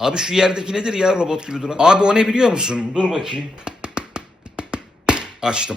Abi şu yerdeki nedir ya robot gibi duran? Abi o ne biliyor musun? Dur bakayım. Açtım.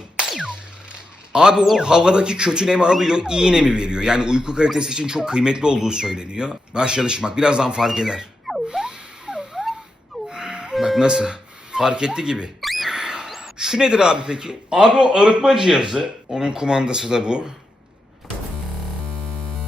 Abi o havadaki kötü nemi alıyor, iyi nemi veriyor. Yani uyku kalitesi için çok kıymetli olduğu söyleniyor. Başladı şimdi bak birazdan fark eder. Bak nasıl? Fark etti gibi. Şu nedir abi peki? Abi o arıtma cihazı. Onun kumandası da bu.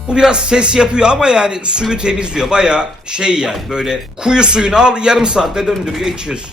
Bu biraz ses yapıyor ama yani suyu temizliyor. Baya şey yani böyle kuyu suyunu al yarım saatte döndürüyor içiyorsun.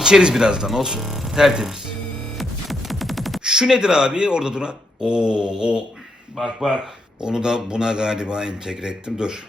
İçeriz birazdan olsun. Tertemiz. Şu nedir abi orada duran? Oo, o. Bak bak. Onu da buna galiba entegre ettim. Dur.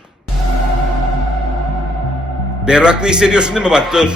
Berraklığı hissediyorsun değil mi? Bak dur.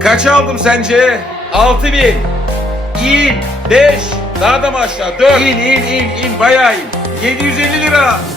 Kaç aldım sence? 6000. İn. 5. Daha da mı aşağı? 4. İn in in in bayağı in. 750 lira.